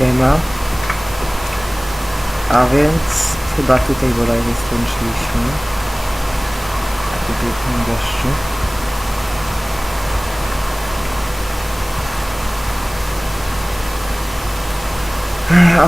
Siema. A więc chyba tutaj bodajże skończyliśmy. W tym deszczu.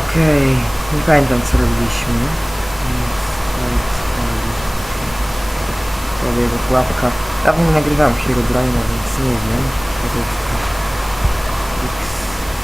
Okej, nie pamiętam co robiliśmy. Robię jego pułapka. Dawno nie nagrywałem Herobrine, więc nie wiem. X.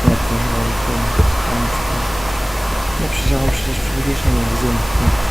Nie, to nie tym. Nie przecież przybliżenie zoom.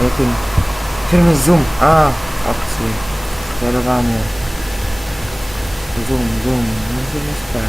Nie tym. Firmy zoom. A, opcje. Sterowanie. Zoom, zoom. No zoom jest P.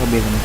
Robię tam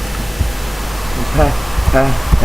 P, P, P.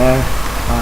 A.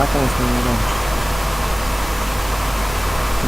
A to jest dobrze.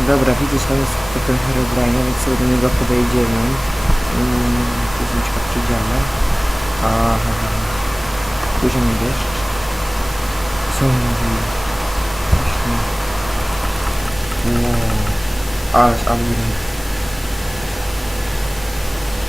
Dobra, widzisz, tam jest ten Herobrine, więc sobie do niego podejdziemy. Mm, tu jest miczka przydziana. Aha. Później deszcz. Co on mówi? Właśnie. Wow. Ależ.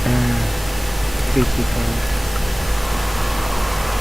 Eee. Critical.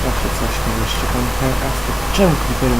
Zawsze coś tam jeszcze. Compare aspect. Czemu Creeper?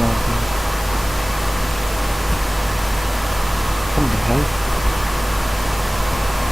What the hell?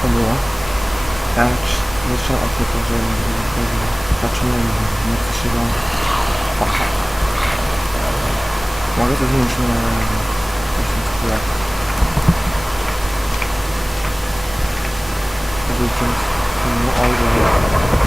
Co było? Tak, jeszcze o to, że zaczynamy, nie chcę się wam... Mogę to zmienić na...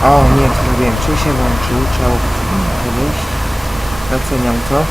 No, o, nie, to wiem, czy się włączył, trzeba wyjść. Doceniam to.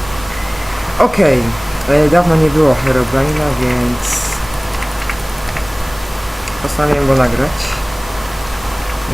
Okej, e, dawno nie było Herobrine'a, więc postanowiłem go nagrać.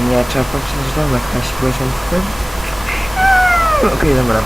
Nie, trzeba że dawno jakaś byłeś on w tym? Okej, dobra.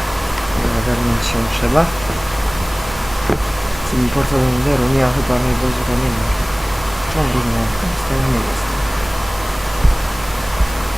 Zagarnięć się trzeba. Z tym portalem zero, nie, a chyba najbardziej ma. Czemu nie? To nie jest.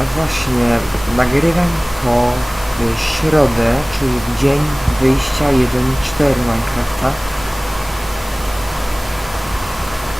A właśnie, nagrywam to w środę, czyli w dzień wyjścia 1.4 Minecrafta.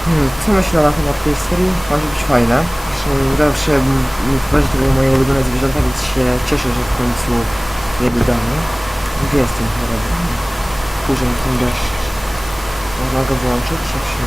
Hmm, co myślę na temat tej serii? Może być fajna. Zawsze tworzy to były moje ulubione zwierzęta, więc się cieszę, że w końcu je dodamy. Gdzie jest ten choroba? Kurze mi ten deszcz. Można go wyłączyć? Jak się...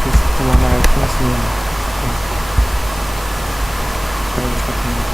To jest to ma nawet nas nie ma. O. To jest tak nie ma.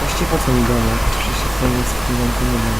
Właściwie po co mi domek? Przecież się tutaj nic w tym nie ma.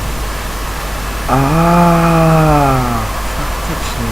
Aaaa, faktycznie.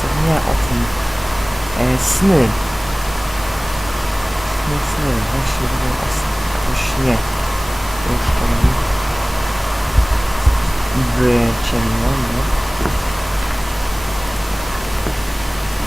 Zapomniałem o tym. E, sny. Sny, sny. Właśnie było o sny. Ktoś nie. Już to mam. W no.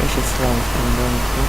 Ja się schowam w tym domku.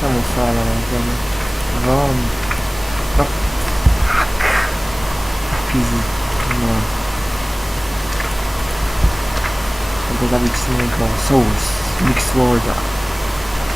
Czemu sala na ziemi? Won. No. Fizy. No. Zabić swojego Souls. Big Sworda.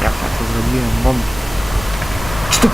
Jak ja to zrobiłem? Mam... Czy to...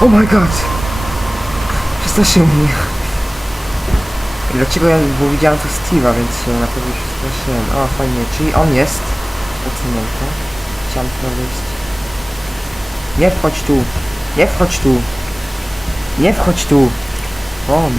Oh my god! Przestraszył mnie. Dlaczego ja... Bo widziałem tu Steve'a, więc się na pewno się straszyłem. O, fajnie. Czyli on jest. Oceniam to. Chciałem to wyjść. Nie wchodź tu. Nie wchodź tu. Nie wchodź tu. On.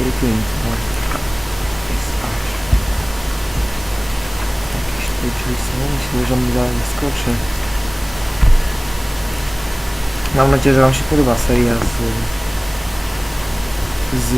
Jest aż. Jakieś tutaj drzwi są. Myślę, że mi zaraz wyskoczy. Mam nadzieję, że wam się podoba seria z... Z...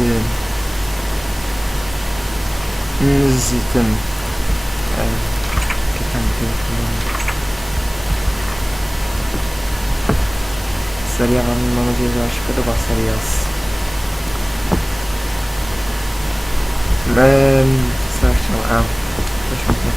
Z tym... E, jakie tam było? Seria wam, mam nadzieję, że wam się podoba seria z... Ehm, co ja chciałem? A, coś mi to...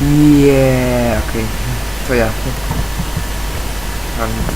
Yeah, okej. To ja.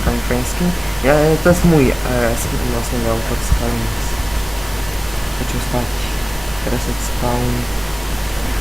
Pan Pański. Ja, to jest mój e, nocny autor spawn. Хочу spać. Teraz jest spawn.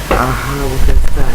Aha, bo to jest ten.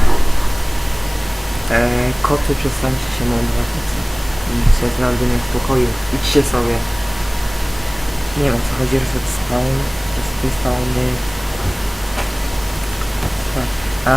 E, koty przestańcie się mądrować. Idźcie naprawdę nie w pokoju. Idźcie sobie. Nie wiem co chodzi, reset spawn. Reset spawny. Tak. A,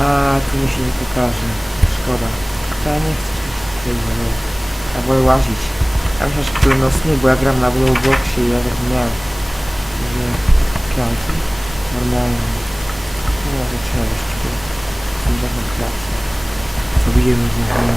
tu mi się nie pokaże. Szkoda. to ja nie chcę się tutaj no. Ja wolę łazić. Ja myślę, że który noc nie, bo ja gram na Robloxie i ja tak miałem. Że kreaty. Normalnie. Nie ma to cześć, bo są żadne kreacje. Zrobiłem z nich, no.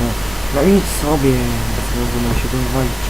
No, no idź sobie, bo znowu mam się wywalić.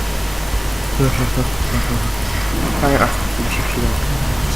Fajnie, raz, tu się chwilę.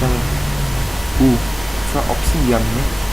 Czemu? U, co? Obsidian, nie?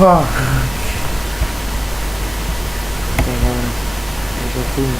O! Dobra,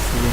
sobie.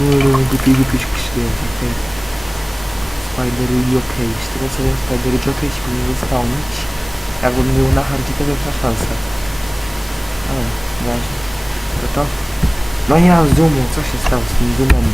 Uuu, głupi, głupi, śpieszy, okej. Spider Jockey. Z tego co wiem, Spider Jockey się powinien spełnić. Jakbym był na hardzie, to większa szansa. Ale, ważne. To to? No nie mam zoomu, co się stało z tym zoomem?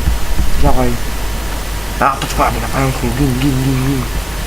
Działaj. A, potwora na pająku, gin, gin, gin, gin.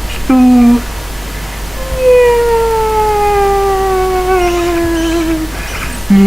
Psiu.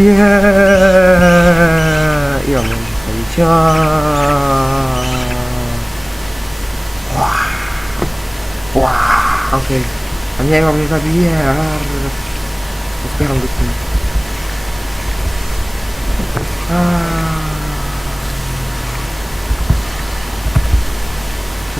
Nie. Mam się powiedzieć. Ła. Ła. Okej. A nie, on mnie zabije. Otwieram go tym.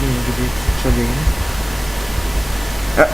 Nie może być przebiegnie. E,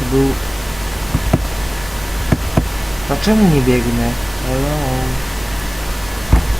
to był... Dlaczego nie biegnę?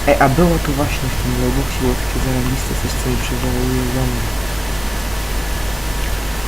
Ej, a było tu właśnie w tym było takie zarobiste coś, co mi przywołuje zombie.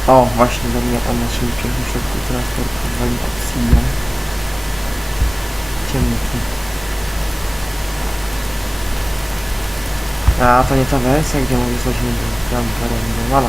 O, właśnie do mnie o naszym pięknym środku transportu wali obsidian. Ciemny. A to nie ta wersja, gdzie mogę. Tam parę mala.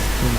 Z tym.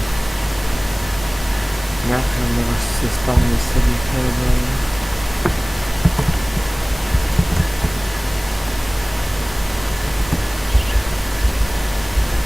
Jak do was zostanie sobie chyba.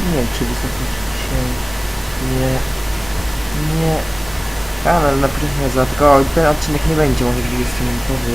Nie wiem, czy wysoko się... Nie... Nie... Ale na pewno za tylko ten odcinek nie będzie może 20 minutowy.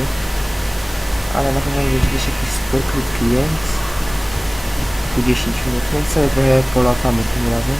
Ale na pewno będzie gdzieś jakiś super krótki, więc... Tu 10 minut, więc sobie trochę polatamy tym razem.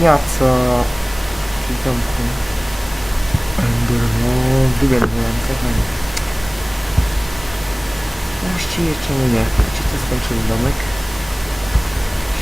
Nie ma co... Przy domku. No, lubię byłem, kochani. Właściwie czemu nie? Gdzie to skończył domek?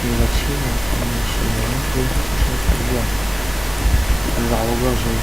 Lecimy. Tu się nie Zało gorzej.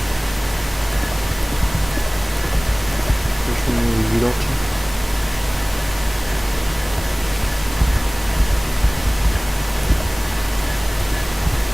Już nie widoczne.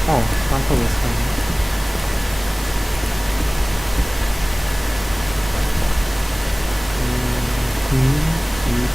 O, tam to jest fajnie. Mm, mm.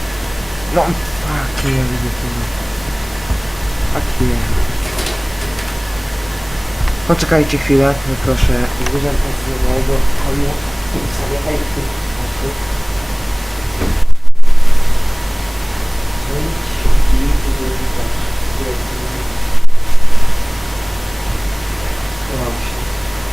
No, fuck, nie widzę tego. Yeah. Poczekajcie chwilę, proszę. Zwierzęta z mojego pokoju. Sobie hejty.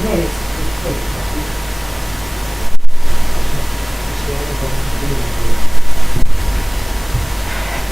Nie jest.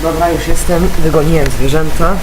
Dobra, już jestem. Wygoniłem zwierzęta.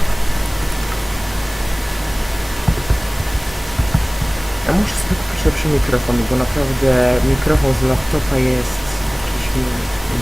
Muszę sobie kupić lepszy mikrofon, bo naprawdę mikrofon z laptopa jest jakiś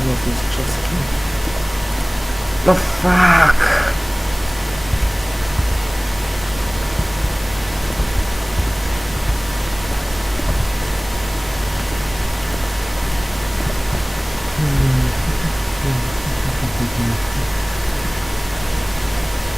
mocno skrzewski. No fuck!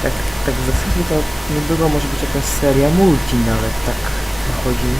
Tak, tak w zasadzie to niedługo może być jakaś seria multi nawet, tak wychodzi.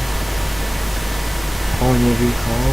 O nie wyjechał.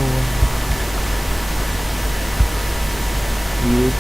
Juk.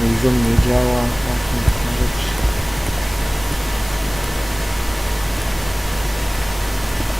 No i zoom nie działa, taką rzecz.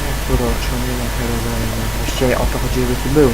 Jak uroczo, nie ma herobrina. Właściwie o to chodzi, żeby tu był.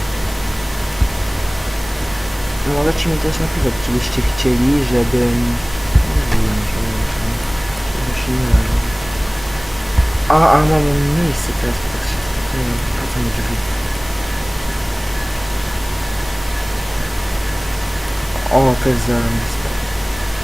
No możecie mi też napisać, czy byście chcieli, żebym... Nie wiem, nie da. A, a mam miejsce teraz, tak się nie wiem, po co mi drzwi. O, to jest zarąbiste.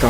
To.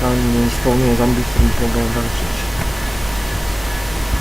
To nie spełnienie z nie mogę walczyć.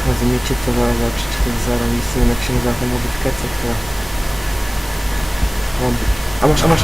Rozumiecie to zaraz zobaczycie, to jest zarobisty, jak się nazywa modyfikacja, która... O, A masz, a masz!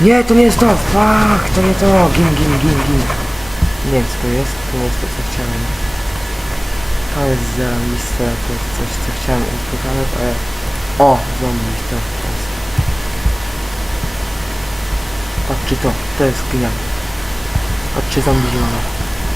Nie, to nie jest to! Fuck, to nie to! Gin, gin, gin, gin. Nie wiem co to jest, to nie jest to co chciałem. To jest zarobiste, to jest coś co chciałem pokazać, ale... O! Zombie, to, jest. Patrzcie to, to jest genialne. Patrzcie zombie zielone.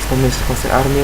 Wspomnieć sobie armię.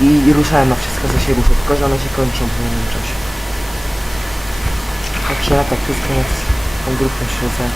I, I ruszałem na wszystko, co się rusza, tylko że one się kończą w pewnym czasie. Patrzcie na tak, jest koniec. Tą grupą się za...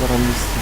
zarobisty.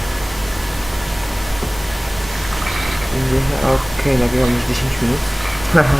Nie, Okej, nagrałem już 10 minut. Haha,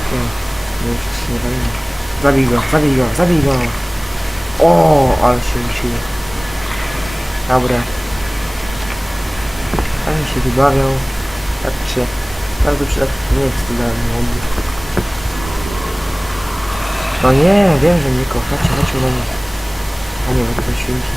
okej. No już się nie bawimy. Zabij go, zabij go, zabij go! O, ale się usiły. Dobra. Ale się wybawiał. Patrzcie. Bardzo przydatny nie jest dla mnie. No nie, wiem, że mnie kochacie, chodźmy do mnie. A nie, bo to świnki.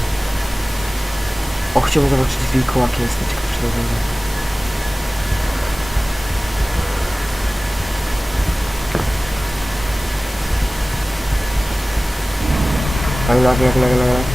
O, chciałbym zobaczyć wilkołaki, jestem ciekaw, czy to będzie. Ale lag, lag, lag, lag.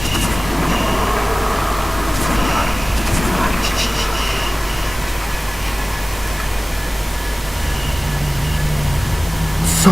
Co?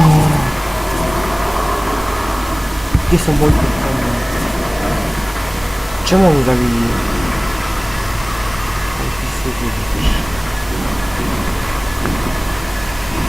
Gdzie są pytania? Czemu mnie zabili?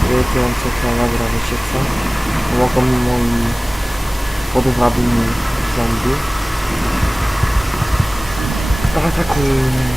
Irytujące to, dobra, wiecie co? Mogą mi moi podwładni Atakuj mnie.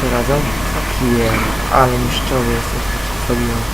Co razem? Taki jest. Ale niszczowy jesteś, zrobiłem.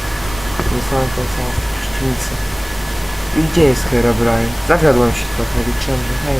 Są to są szczenice. I gdzie jest Herobrine? Zawiodłem się trochę, liczyłem, że hej,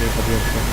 nie zawiodłem.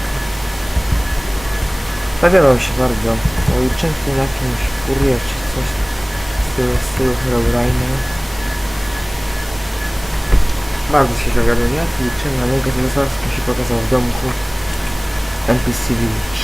Zawiodłem się bardzo, bo liczyłem na jakimś furier czy coś w stylu, w stylu Herobrine'a. Bardzo się zawiodłem, ja liczyłem na niego, mi się pokazał w domku NPC Village.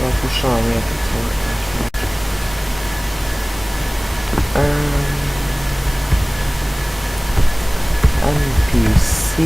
No puszczałem, nie, to co... NPC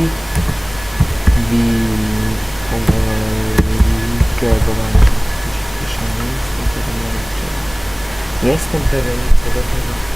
Nie jestem pewien co do tego.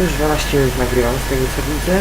Już 12 minut nagrywam z tego co widzę.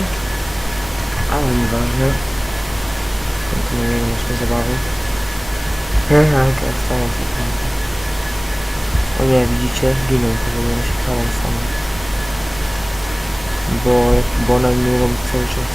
Ale nieważne. Kontynuujemy naszą zabawę. Haha, jak stanę się O nie, widzicie? W ogóle się chwalą same. Bo, bo one mnie robią cały czas.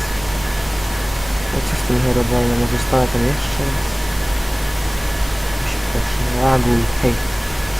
No co z tym herobalem? Może stanę tam jeszcze raz? Proszę, reaguj, hej.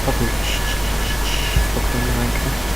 Spokój. Spokojnie, rękę.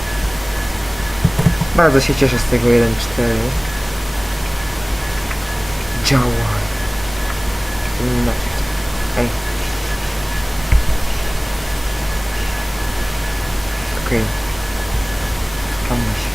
Bardzo się cieszę z tego 1.4. Działa. Inaczej. Ej. Okej. Czekamy się.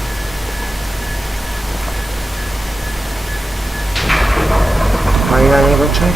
A ja na niego czekam.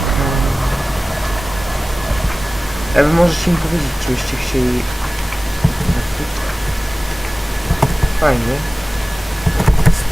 E, wy możecie mi powiedzieć, czy byście chcieli... Fajnie.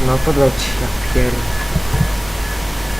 No podać ja pier...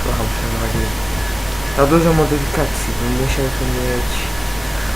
Kocham tę magię. Na dużo modyfikacji, bym musiał to mieć...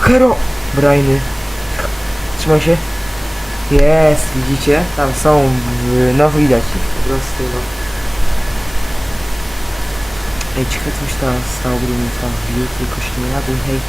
Hero! Brajny. Trzymaj się. Jest, widzicie? Tam są, w... no widać ich po prostu, no. Ej, ciekawe co się tam stało, gdybym tam wbił, tylko się nie jadł, hej.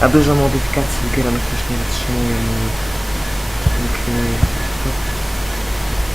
A dużo modyfikacji wybieranych też nie wytrzymuje i nie klinuję. Nie,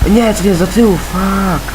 to jest do tyłu, fuck!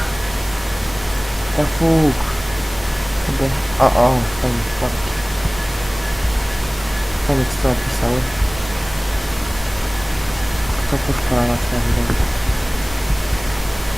Ta fuk. Chyba... O, o, fajnie, fuck. Fajnie, co to napisały. Kto podpala na trawę?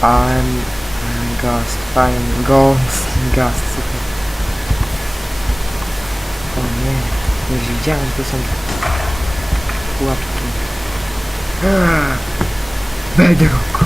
I'm... I'm Ghost, fine, Ghost, Ghost, super. O nie, już widziałem, to są pułapki. Ah, Bedrock.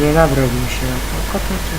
Nie nabrałbym się kotaczy.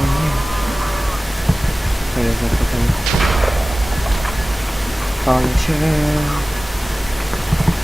O nie. To jest za potem. Palę się.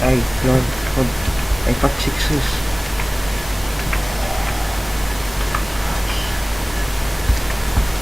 Ej, no, pod... Ej, patrzcie krzyż.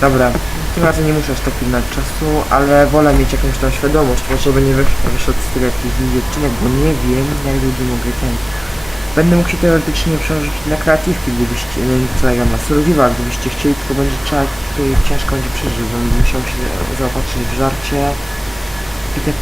Dobra, tym razem nie muszę aż tak czasu, ale wolę mieć jakąś tam świadomość, bo żeby nie wyszedł z jakiś długi odcinek, bo nie wiem, jak długo mogę ten. Będę mógł się teoretycznie przełożyć na kreatywki, gdybyście, no co ja na survival, gdybyście chcieli, tylko będzie trzeba tutaj ciężko będzie przeżyć, będę musiał się zaopatrzyć w żarcie itp.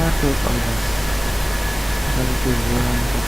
A to jest od was. Tam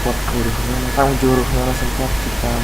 pułapka uruchomiona, tam gdzie uruchomione są pułapki, tam,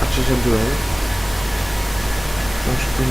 a czy że były. Z tym.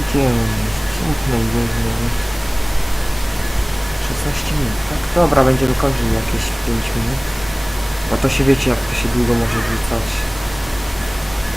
Gdzie on jest? Jak najwyżej? 16 minut, tak? Dobra, będziemy kończyć jakieś 5 minut. Bo to się wiecie, jak to się długo może rzucać.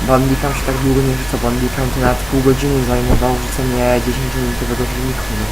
Bandicam się tak długo nie rzuca, bandicam to nawet pół godziny zajmowało rzucenie 10-minutowego filmiku, no.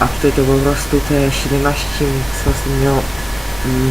A tutaj to po prostu te 17 minut, co ostatnio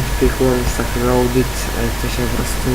w tych łączach loaded, to się po prostu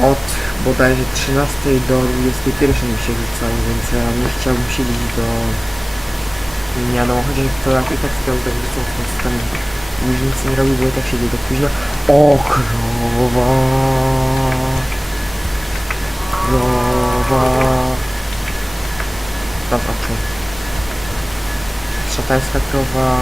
od bodajże 13 do 21 mi się rzucało, więc ja nie chciałbym siedzieć do nie wiadomo, chociaż to i tak to tak wrzucą w tą stronę. Już nic nie robił, bo i tak siedzi do późno. O, krowa! Krowa! Tam oczu. Szatańska krowa.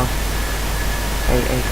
Ej, ej,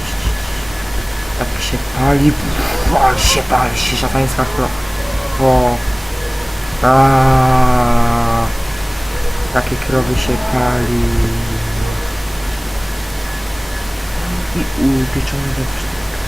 tak się pali. Pal się, pal się, szatańska krowa. O. Aaaa. Takie krowy się pali. I upieczony wszystko.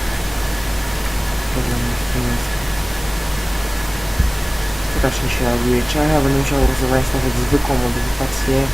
Problem jest to jest. Mi się. Czy ja będę musiał rozwiązać nawet zwykłą modyfikację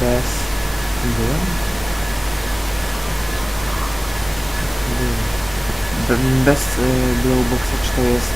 bez... Byłem? Byłem. Be- Bez y, Glowboxa, czy to jest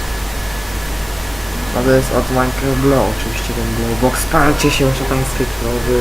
a to jest od Minecraft Blow, oczywiście ten Glowbox. Palcie się szatańskie krowy.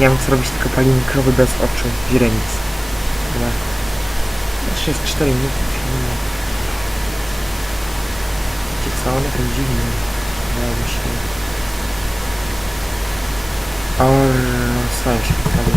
Nie wiem co robić, tylko palimy krowy bez oczu, źrenic. Dobra. Jeszcze jest 4 minuty filmu. Wiecie co, one są dziwne. Ja myślę. O, staję się prawie.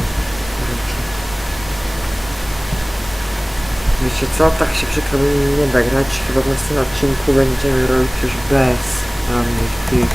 Wiecie co, tak się przykro mi nie da grać, chyba w następnym odcinku będziemy robić już bez żadnych tych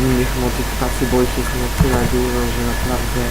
innych modyfikacji, bo ich jest na tyle dużo, że naprawdę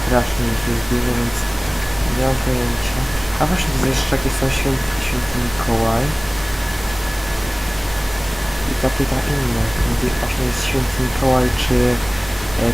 strasznie ich jest dużo, więc nie mam pojęcia. A właśnie to jeszcze jakie są święty, święty Mikołaj. I takie tam inne, gdzie właśnie jest święty Mikołaj czy e,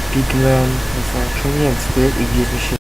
to są czujnięcy i gdzie to się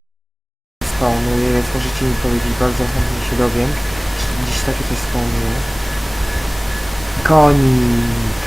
spawnuje, więc możecie mi powiedzieć, bardzo chętnie się dowiem, czy gdzieś takie coś spawnuje. Konik!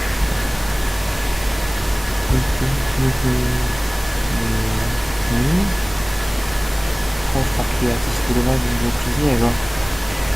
Fuck, ja coś zbudowałem było przez niego.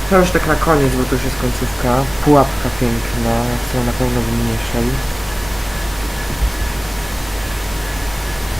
To już tak na koniec, bo to już jest końcówka. Pułapka piękna, którą na pewno wymieszali.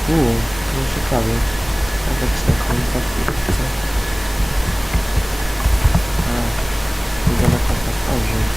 Uuu, to ciekawie. A tak z taką taktyką. A, idę na kontakt. O, więc.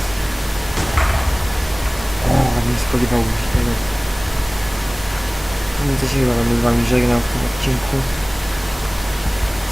O, nie spodziewałbym się tego. No to się chyba będę z wami żegnał w tym odcinku.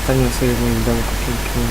Staniemy sobie w moim domku pięknym.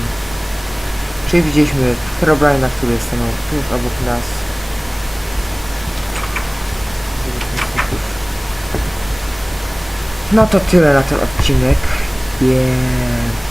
Czyli widzieliśmy Herobrina, który stanął tu obok nas. No to tyle na ten odcinek. Yeah.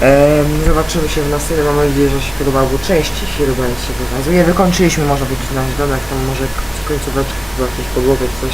Em, zobaczymy się w następnym. Mam nadzieję, że się podobało, bo częściej Herobrine się pokazuje. Wykończyliśmy, można powiedzieć, nasz domek. Tam może w końcóweczkę, chyba jakieś podłogę, coś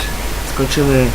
skończymy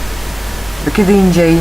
do kiedy indziej.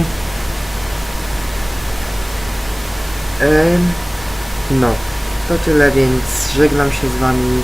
Em, no, to tyle, więc żegnam się z wami.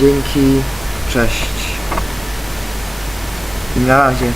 Dzięki, cześć. Na razie.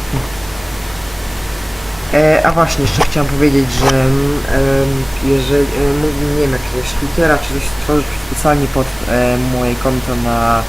E, a właśnie, jeszcze chciałem powiedzieć, że em, jeżeli, em, nie wiem, jakiegoś Twittera czy coś stworzyć specjalnie pod e, moje konto na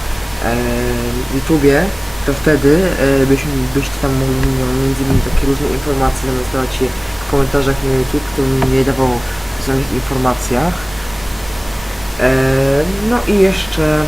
YouTubie, to wtedy e, byśmy, byście tam mogli między innymi takie różne informacje zamiast je w komentarzach na YouTube, to mi nie dawał w informacjach. E, no i jeszcze e,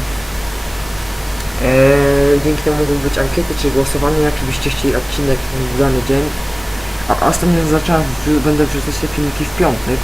dzięki temu mogą być ankiety czy głosowanie, jaki byście chcieli odcinek w dany dzień. A ostatnio zacząłem, będę wrzucać te filmiki w piątek,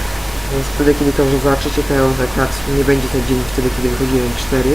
więc wtedy kiedy to już zobaczycie, to już akurat nie będzie ten dzień wtedy, kiedy wychodzi 4.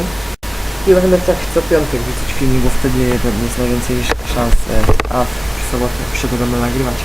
I będę tak co piątek wrzucać filmik, bo wtedy jest najwięcej szans, e, a w sobotę przyszłego będę nagrywać.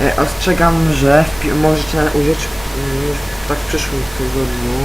E, ostrzegam, że możecie użyć mm, tak w przyszłym tygodniu,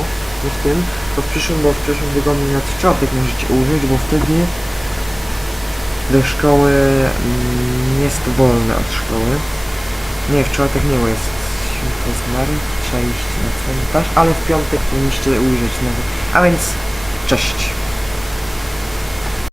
w tym, to w przyszłym, bo w przyszłym tygodniu na czwartek możecie użyć, bo wtedy do szkoły mm, jest wolne od szkoły. Nie, w czwartek nie, bo jest święto zmarł, trzeba iść na cmentarz, ale w piątek powinniście ujrzeć nawet. A więc, cześć!